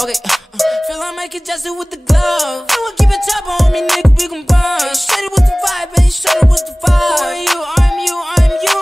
Okay, uh, feel like Michael Jackson with the glove. I will keep it top on me, nigga, we gon' burn. Straight with the vibe, baby, straight with the vibe. Who are you? I'm you, I'm you.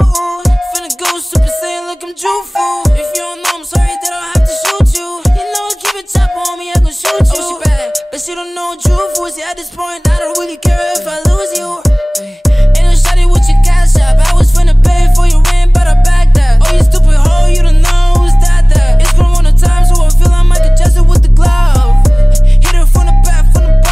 Finna go super saiyan like I'm Jufu. If you don't know, I'm sorry that I'll have to shoot you. You know, keep it top on me, I gon' shoot oh, you. Oh, she bad, but she don't know Jufu. See, at this point, I don't really care if I lose you.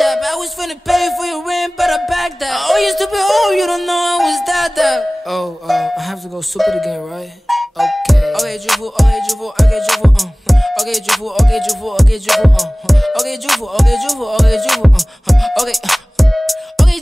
Up. I was finna pay for your rent, but I backed that. Oh, you stupid hoe, you don't know I was that there. Oh, uh, I have to go stupid again, right? Okay. Okay, Jufu, okay, Jufu, okay, Jufu, uh. Okay, Jufu, okay, Jufu, okay, Jufu, uh. Okay, Jufu, okay, Jufu, okay, Jufu, uh. Okay.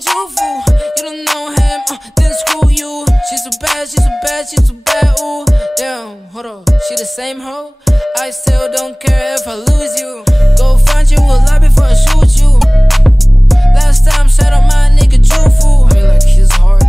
Okay, Jufu, you don't know him, uh, then screw you. She's so bad, she's so bad, she's so bad, ooh. Damn, hold on, she the same hoe? I still don't care if I lose you. Go find you a lot before I shoot you. Last time, shout out my nigga Jufu. I mean, like, he's hard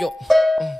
Yo, mm,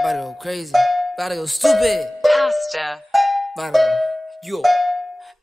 about to go crazy, about to go stupid, Pasta. about to yo,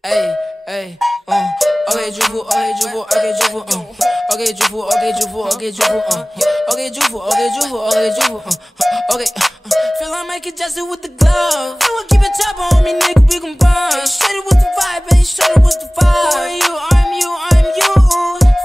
hey, hey, uh, okay, Jufu, okay, Jufu, okay, Jufu, uh, okay, Jufu, okay, Jufu, okay, Jufu, uh, okay, Jufu, okay, Jufu, okay, Jufu, uh, okay, uh, feel like Michael Jackson with the glove. I will keep it top on me, nigga, we gon' burn. Straight with the vibe, baby, straight with the vibe. Who are you? I'm you, I'm you.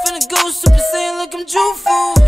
Finna go super saiyan like I'm Jufu.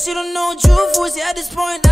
She don't know Jufu. See, at this point,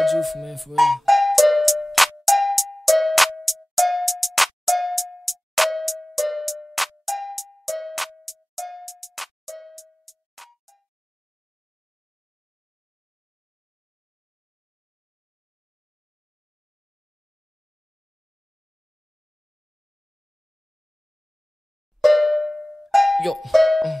Yo, mm,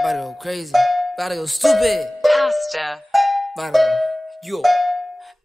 about to go crazy, about to go stupid, Pasta. about to go, yo,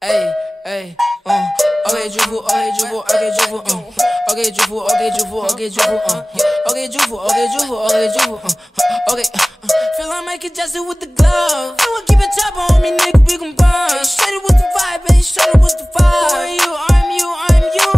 hey, hey, uh, okay, Jufu, okay, Jufu, okay, Jufu, uh, okay, Jufu, okay, Jufu, okay, Jufu, uh, okay, Jufu, okay, Jufu, okay, Jufu, uh, okay, uh, feel like Michael Jackson with the glove. I will keep it top on me, nigga, we gon' burn. Straight with the vibe, baby, straight with the vibe. Who are you? I'm you, I'm you.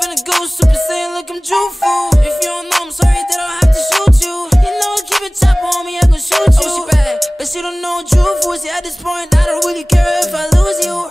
Finna go super saiyan like I'm Jufu. But she don't know true fools. See, at this point, I don't really care if I lose you.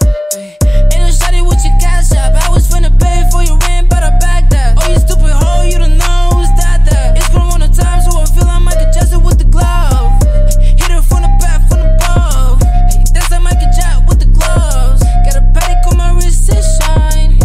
Ain't no shawty with your cash up. I was finna pay for your rent, but I backed that. Oh, you stupid hoe, you don't know who's that that. It's Corona time, so I feel like Michael Jackson with the glove. Hit her from the back, from above. Hey, that's like Michael Jack with the gloves. Got a Patek on my wrist, it shine.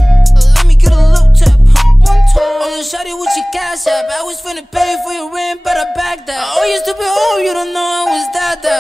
Let me get a little tap, one time. Oh, you shawty with your cash up. I was finna pay for your rent, but I backed that. Oh, you stupid hoe, you don't know.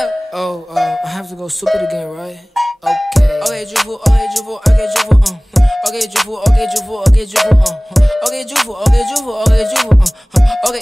That. Oh, uh, I have to go stupid again, right? Okay. Okay, Jufu, okay, Jufu, okay, Jufu, uh. Okay, Jufu, okay, Jufu, okay, Jufu, uh. Okay, Jufu, okay, Jufu, okay, Jufu, uh. Okay.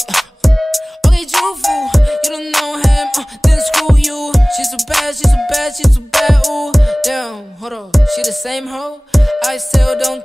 Okay, Jufu, you don't know him, uh, then screw you. She's so bad, she's so bad, she's so bad, ooh. Damn, hold on, she the same hoe? I still don't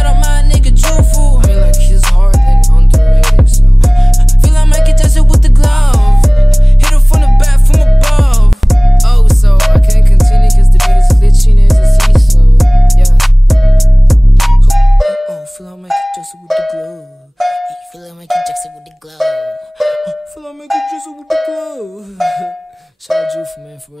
Shout out Jufu, man, for real.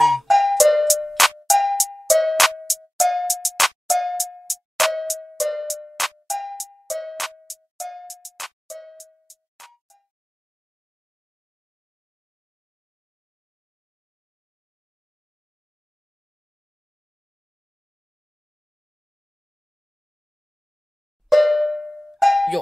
Yo,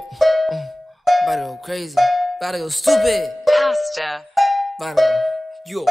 mm, about to go crazy, about to go stupid, Pasta. about to yo,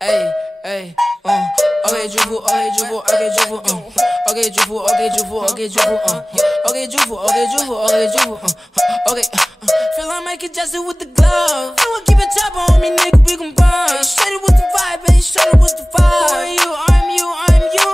hey, hey, uh, okay, Jufu, okay, Jufu, okay, Jufu, uh, okay, Jufu, okay, Jufu, okay, Jufu, uh, okay, Jufu, okay, Jufu, okay, Jufu, uh, okay, uh, feel like Michael Jackson with the glove. I will keep it top on me, nigga, we gon' burn. Shut it with the vibe, baby, shut it with the vibe. Are you? I'm you, I'm you.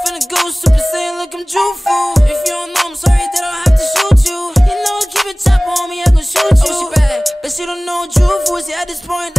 Finna go super saiyan like I'm Jufu. If you don't know, I'm sorry that I'll have to shoot you. You know I keep it top on me, I gon' shoot you. Oh, she bad, but she don't know Jufu. See, at this point,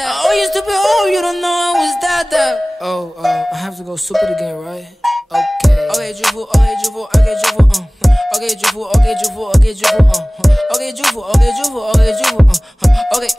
that. Oh, you stupid hoe, you don't know I was that that. Oh, uh, I have to go stupid again, right? Okay. Okay, Jufu, okay, Jufu, okay, Jufu, uh. Okay, Jufu, okay, Jufu, okay, Jufu, uh. Okay, Jufu, okay, Jufu, okay, Jufu, uh. Okay.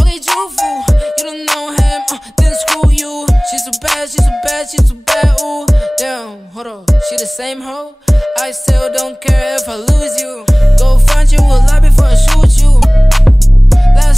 Okay, Jufu, you don't know him, uh, then screw you. She's so bad, she's so bad, she's so bad, ooh. Damn, hold on, she the same hoe? I still don't care if I lose you. Go find you a lot before I shoot you.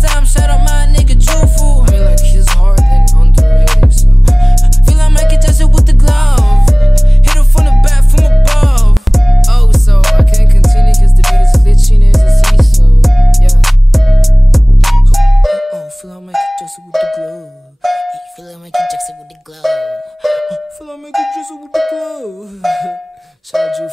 Time, shout out my nigga. I mean, like,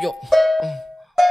Yo, mm,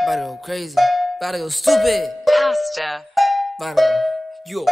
about to go crazy, about to go stupid. Pasta. Bottom. Yo.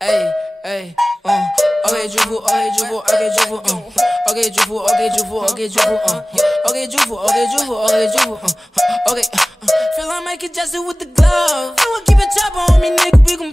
Hey, hey, uh. Okay, Jufu, okay, Jufu, okay, Jufu, uh. Okay, Jufu, okay, Jufu, okay, Jufu, uh. Okay, Jufu, okay, Jufu, okay, Jufu, uh. Okay, uh. Feel like Michael Jackson with the glove. I will keep it top on me, nigga, we gon'.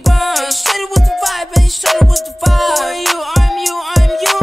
Shut it with the vibe, baby, it with the vibe. Who are you? I'm you, I'm you.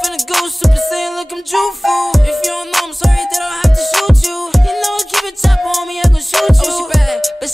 Finna go super saiyan like I'm Jufu.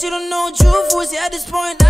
She don't know Jufu. See, at this point,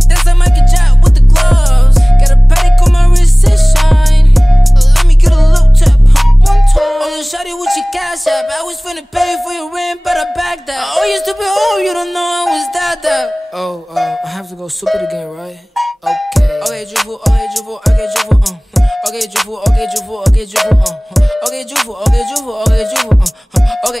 Oh, uh, I have to go stupid again, right? Okay. Okay, Juvu, okay, Juvu, okay, Juvu, uh, uh. Okay, Juvu, okay, Juvu, okay, Juvu, uh, uh. Okay, Juvu, okay, Juvu, okay, Juvu, uh, uh. Okay.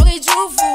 Okay, Juvu,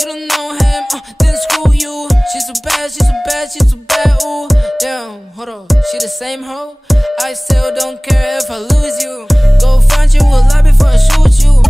you don't know him, uh, then screw you. She's so bad, she's so bad, she's so bad, ooh. Damn, hold on, she the same hoe? I still don't care if I lose you. Go find you a lobby before I shoot you.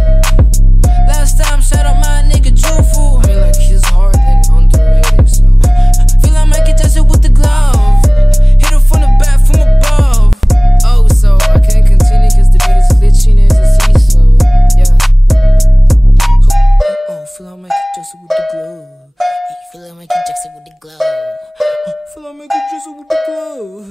Last time, shout out my nigga Juvu. I mean, like, she's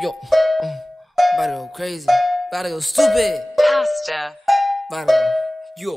Yo, mm, about to go crazy, about to go stupid, Pasta. about to yo,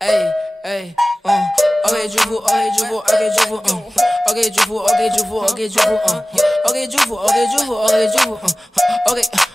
hey, hey, uh, okay, jufu, okay, jufu, okay, jufu, uh, okay, jufu, okay, jufu, okay, jufu, uh, okay, jufu, okay, jufu, okay, jufu, uh, okay. uh,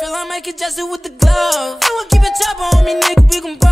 Feel like Michael Jackson with the glove. I will keep it top on me, nigga. We gon' burn.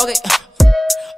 Okay.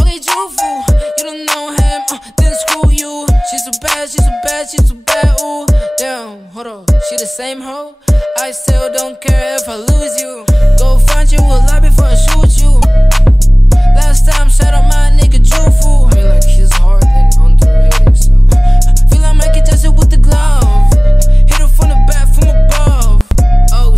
Okay, Jufu, you don't know him, uh, then screw you. She's so bad, she's so bad, she's so bad, ooh. Damn, hold on, she the same hoe?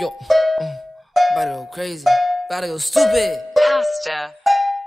Yo, mm, about to go crazy, about to go stupid, Pasta.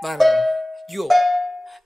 about to go, yo,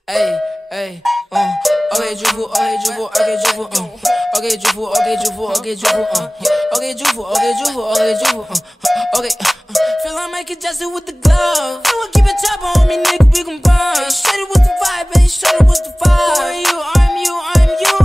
hey, hey, uh, okay, Jufu, okay, Jufu, okay, Jufu, uh, okay, Jufu, okay, Jufu, okay, Jufu, uh, okay, Jufu, okay, Jufu, okay, Jufu, uh, okay. uh, Feel like Michael Jackson with the glove. I will keep it top on me, nigga. We gon' burn. Shut it with the vibe, baby. Shut it with the vibe. Who are you? I'm you. I'm you.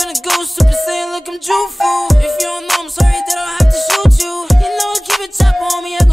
Finna go super saiyan like I'm Jufu.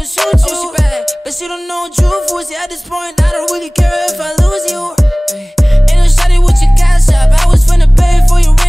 Shoot you. Oh, she bad, but she don't know Jufu. See, at this point, I don't really care if I lose you. Ain't no shawty with your cash up. I was finna pay for your rent,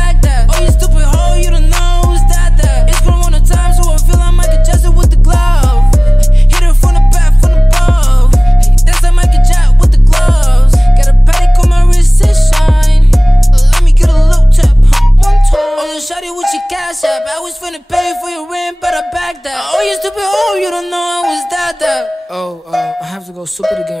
I have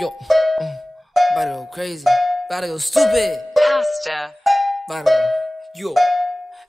Yo, mm, about to go crazy, about to go stupid. Pasta. Bottom. Yo.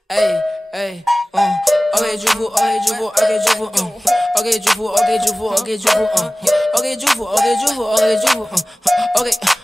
Hey, hey, uh. Okay, Jufu, okay, Jufu, okay, Jufu, uh. Okay, Jufu, okay, Jufu, okay, Jufu, uh. Okay, Jufu, okay, Jufu, okay, Jufu, uh. Okay. uh,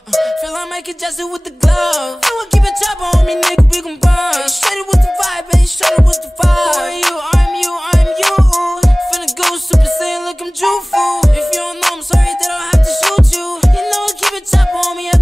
Feel like Michael Jackson with the glove. I will keep it top on me, nigga. We gon' burn. It with the vibe, baby. It with the vibe. Who are you? I'm you. I'm you. Finna go super saiyan like I'm Jufu.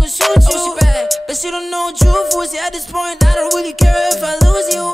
pursue you. Oh, she bad, but she don't know true fools. at this point, I don't really care if I lose you.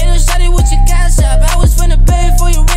Ain't no shawty with your cash up. I was finna pay for your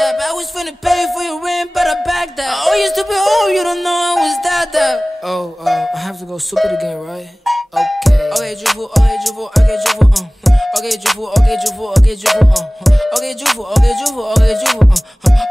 your. I was finna pay for your rent, but I backed that. Oh, you stupid hoe, you don't know I was that there. Oh, uh, I have to go stupid again, right? Okay. Okay, Jufu, okay, Jufu, okay, Jufu, uh. Okay, Jufu, okay, Jufu, okay, Jufu, uh. Okay, Jufu, okay, Jufu, okay, Jufu, uh.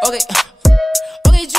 Okay. Okay,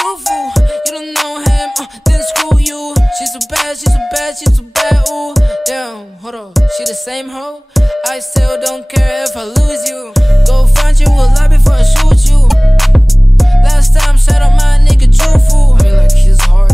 Jufu, you don't know him, uh, then screw you. She's so bad, she's so bad, she's so bad, ooh. Damn, hold on, she the same hoe? I still don't care if I lose you. Go find you a lot before I shoot you. Last time, shout out my nigga Jufu. I mean, like, he's hard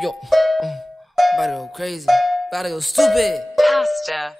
Yo, mm, about to go crazy, about to go stupid, Pasta.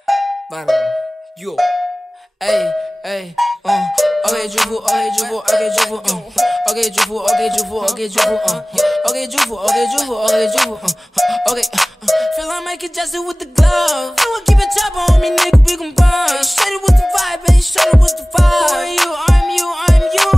about to yo, hey, hey, uh, okay, Jufu, okay, Jufu, okay, Jufu, uh, okay, Jufu, okay, Jufu, okay, Jufu, uh, okay, Jufu, okay, Jufu, okay, Jufu, uh, okay, uh, feel like Michael Jackson with the glove. I will keep it top on me, nigga, we gon' burn. Shut it with the vibe, ain't shut it with the vibe. Who are you? I'm you, I'm you.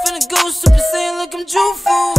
Finna go super saiyan like I'm Jufu.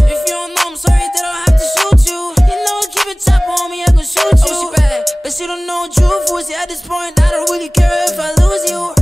Shoot you. Oh, she bad, but she don't know Jufu. See, at this point, I don't really care if I lose you.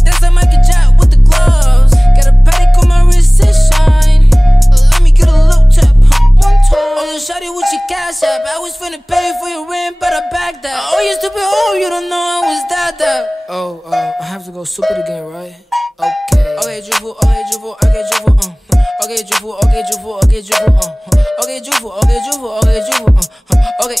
Finna pay for your rent, but I backed that. Oh, you stupid hoe, you don't know I was that there. Oh, uh, I have to go stupid again, right? Okay. Okay, Jufu, okay, Jufu, okay, Jufu, uh. Okay, Jufu, okay, Jufu, okay, Jufu, uh. Okay, Jufu, okay, Jufu, okay, Jufu, uh. Okay.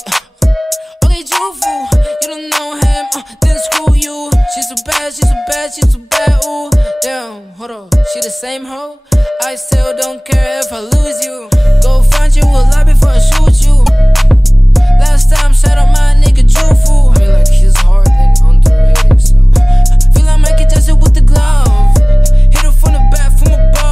Okay, Jufu, you don't know him, uh, then screw you. She's so bad, she's so bad, she's so bad, ooh. Damn, hold on, she the same hoe? I still don't care if I lose you. Go find you before I shoot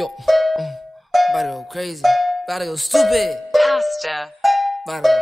Yo, mm, about to go crazy, about to go stupid. Pasta. Bottom.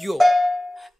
Yo.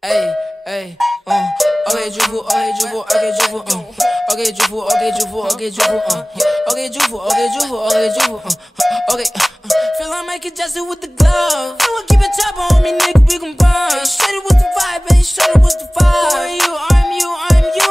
Hey, hey, uh. Okay, Jufu, okay, Jufu, okay, Jufu, uh. Okay, Jufu, okay, Jufu, okay, Jufu, uh. Okay, Jufu, okay, Jufu, okay, Jufu, uh. Okay, uh. Feel like Michael Jackson with the glove. I will keep it top on me, nigga, we gon' burn. Shut it with the vibe, ain't shut it with the vibe. Who are you? I'm you, I'm you.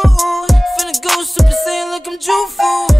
Finna go super saiyan like I'm Jufu.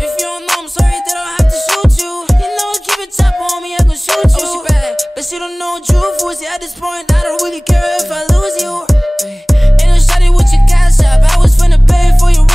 Shoot you. Oh, she bad, but she don't know Jufu. See, at this point, I don't really care if I lose you. Ain't no shawty with your cash up. I was finna pay for your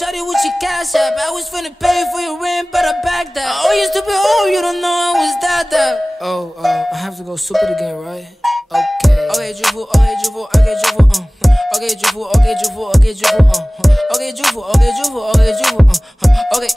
shawty with your cash app. I was finna pay for your rent, but I backed that. Oh, you stupid hoe, you don't know I was that that. Oh, uh, I have to go stupid again, right? Okay. Okay, Jufu, okay, Jufu, okay, Jufu, uh. Okay, Jufu, okay, Jufu, okay, Jufu, uh. Okay, Jufu, okay, Jufu, okay, Jufu, uh. Okay.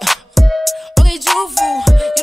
Okay, Jufu,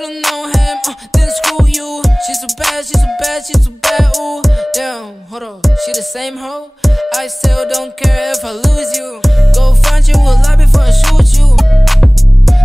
don't know him, uh, then screw you. She's so bad, she's so bad, she's so bad, ooh. Damn, hold on, she the same hoe? I still don't care if I lose you. Go find you a lot before I shoot you.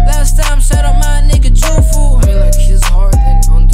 Last time, shout out my nigga Jufu. I mean, like, he's hard and underrated,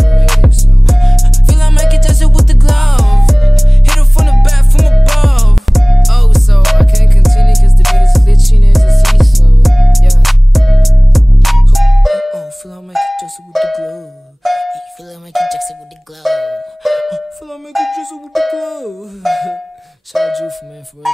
Feel like Michael Jackson with the glove. Shout out Jufu, man, for real.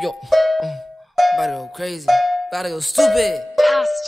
Yo, mm, about to go crazy, about to go stupid,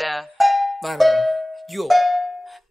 Pasta. about to yo,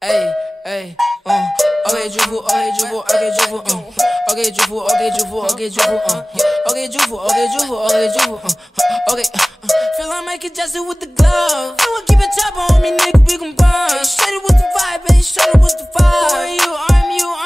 hey, hey, uh, okay, Jufu, okay, Jufu, okay, Jufu, uh, okay, Jufu, okay, Jufu, okay, Jufu, uh, okay, Jufu, okay, Jufu, okay, Jufu, uh, okay, uh, feel like Michael Jackson with the glove. I will keep it top on me, nigga, we gon' burn. Shut it with the vibe, ain't shut it with the vibe. I'm you, I'm you.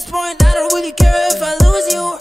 This point, I don't really care if I lose you.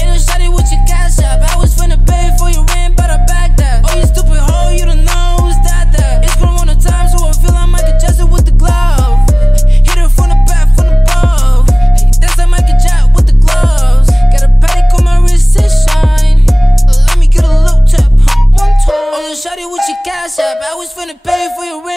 Ain't no shawty with your cash up. I was finna pay for your rent, but I backed that. Oh, you stupid hoe, you don't know who's that that. It's Corona time, so I feel like Michael Jackson with the glove. Hit her from the back, from above. That's like Michael Jack with the gloves. Got a Patek on my wrist, it shine. Let me get a little tap, one time. Oh, you shawty with your cash app. I was finna pay for your rent,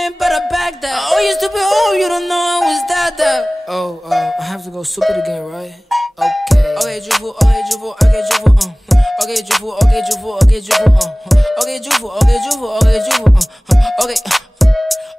backed that. Oh, you stupid hoe, you don't know I was that that. Oh, uh, I have to go stupid again, right? Okay. Okay, Jufu, okay, Jufu, okay, Jufu, uh. Okay, Jufu, okay, Jufu, okay, Jufu, uh. Okay, Jufu, okay, Jufu, okay, Jufu, uh. Okay.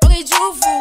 Okay, Jufu,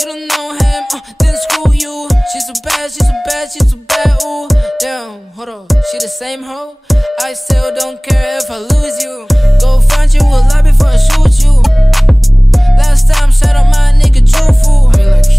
you don't know him, uh, then screw you. She's so bad, she's so bad, she's so bad, ooh. Damn, hold on, she the same hoe? I still don't care if I lose you. Go find you a lot before I shoot you. Last time, shout out my nigga Jufu. I mean, like,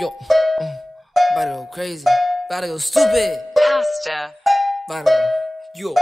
Yo, mm, about to go crazy, about to go stupid. Pasta. Bottom. Yo.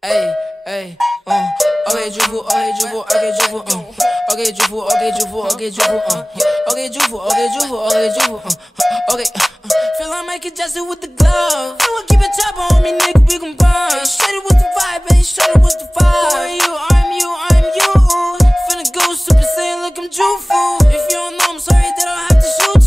Hey, hey, uh. Okay, Jufu, okay, Jufu, okay, Jufu, uh. Okay, Jufu, okay, Jufu, okay, Jufu, uh. Okay, Jufu, okay, Jufu, okay, Jufu, uh. Okay, uh. Feel like Michael Jackson with the glove. I will keep it top on me, nigga, we gon' burn. Shut it with the vibe, ain't shut it with the vibe. Who are you? I'm you, I'm you. Finna go super saiyan like I'm Jufu. If you don't know, I'm sorry that I'll have to shoot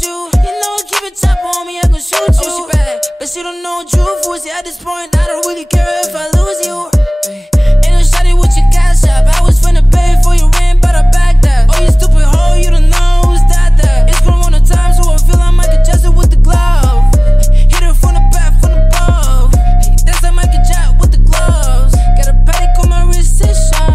know, keep it top on me, I gon' shoot you. Oh, she bad, but she don't know Jufu. See, at this point, I don't really care if I lose you. Ain't no shawty with your cash app. I was finna pay for your rent,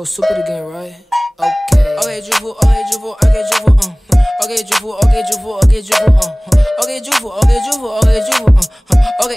go stupid again, right? Okay. Okay, Jufu, okay, Jufu, okay, Jufu, uh. Okay, Jufu, okay, Jufu, okay, Jufu, uh. Okay, Jufu, okay, Jufu, okay, Jufu, uh. Okay.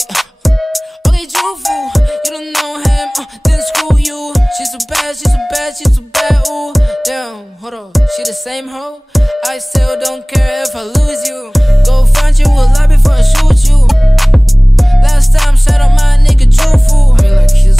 Okay, Jufu, you don't know him, uh, then screw you. She's so bad, she's so bad, she's so bad, ooh. Damn, hold on, she the same hoe? I still don't care if I lose you. Go find you will lie before I shoot you. Last time, shout out my nigga Jufu. I mean, like, he's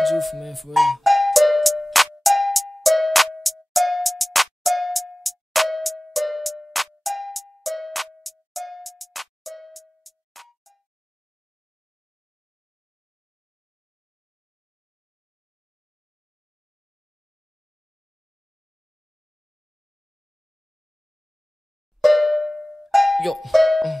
Yo, mm,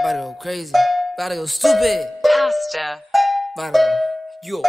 about to go crazy. About to go stupid. Pasta. About to go. yo.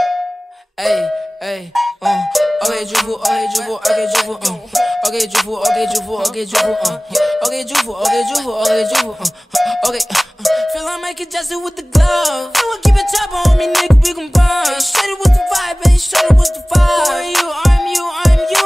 Hey, hey, uh. Okay, Jufu, okay, Jufu, okay, Jufu, uh. Okay, Jufu, okay, Jufu, okay, Jufu, uh. Okay, Jufu, okay, Jufu, okay, Jufu, uh. Okay, uh. Feel like Michael Jackson with the glove. I will keep it top on me, nigga, we gon' burn. Shut it with the vibe, baby, shut it with the vibe. Who are you? I'm you, I'm you.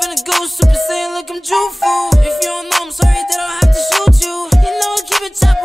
Finna go super saiyan like I'm Jufu. If you don't know, I'm sorry that I'll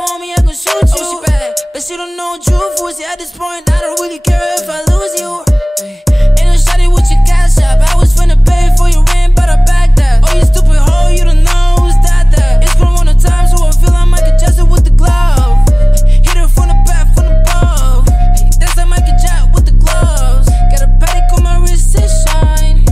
keep it top on me, I gon' shoot you. Oh, she bad, but she don't know Jufu. See, at this point, I don't really care if I lose you. Ay, Ain't no shawty with your cash up. I was finna pay for your rent, but I backed that. Oh, you stupid hoe, you don't know who's that that. It's Corona time, so I feel like Michael Jackson with the glove. Hit her from the back, from above. Hey, that's like Michael Jack with the gloves. Got a Patek on my wrist, it shine.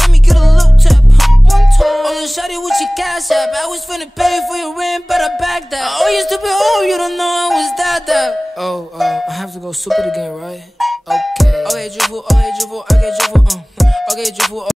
Let me get a little tap, one time. Oh, you shawty with your cash app. I was finna pay for your rent, I backed that. Oh, you stupid hoe, you don't know I was that that. Oh, uh, I have to go stupid again, right? Okay. Okay, Jufu, okay, Jufu, okay, Jufu, uh. Okay, Jufu,